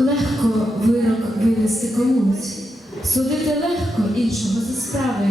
легко вирок винести комусь, судити легко іншого за справи,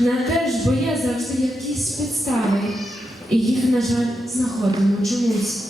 на те ж, бо є завжди якісь підстави, і їх, на жаль, знаходимо чомусь.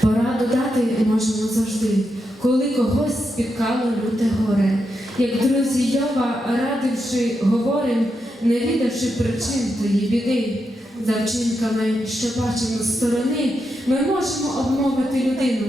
Пораду дати можемо завжди, коли когось спіткало люте горе. Як друзі Йова, радивши, говорим, не відавши причин тої біди. За вчинками, що бачимо з сторони, ми можемо обмовити людину,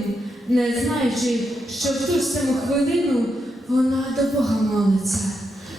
не знаючи, що в ту ж саму хвилину вона до Бога молиться.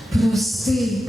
Прости.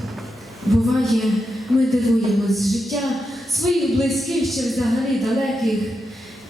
Буває, ми дивуємось життя своїх близьких, ще взагалі далеких.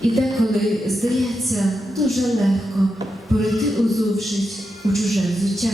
І деколи здається дуже легко пройти, узувшись у чуже життя.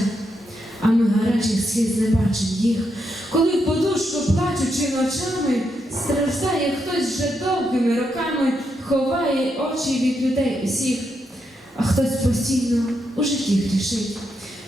А ми гарячих сліз не бачимо їх, коли в подушку плачучи ночами, страждає хтось вже довгими роками, ховає очі від людей усіх, а хтось постійно у житті грішить.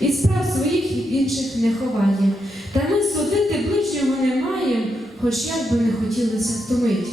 І справ своїх від інших не ховає. Та ми судити ближнього не маємо, хоч як би не хотілося втомить.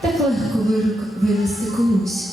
Так легко вирок винести комусь.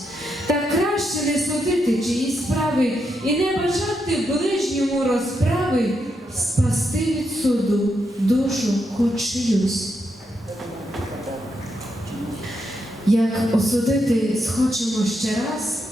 Так краще не судити чиїсь справи і не бажати ближньому розправи, спасти від суду душу хоч чиюсь. Як осудити схочемо ще раз,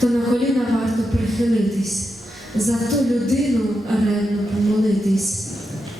то на коліна варто прихилитись, за ту людину ревно помолитись,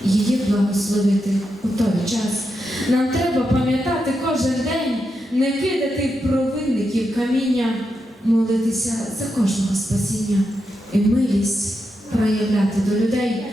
її благословити у той час. Нам треба пам'ятати кожен день, не кидати провинників каміння, молитися за кожного спасіння і милість проявляти до людей.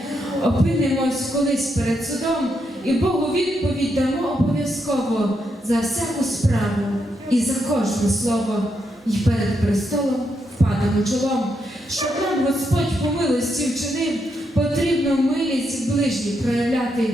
Опинимось колись перед судом, і Богу відповідь дамо обов'язково за всяку справу і за кожне слово, і перед престолом впадемо чолом. Щоб нам Господь по милості вчинив, потрібно милість ближні проявляти,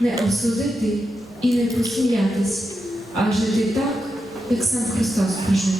не осудити і не посміятись, а жити так, як сам Христос прожив.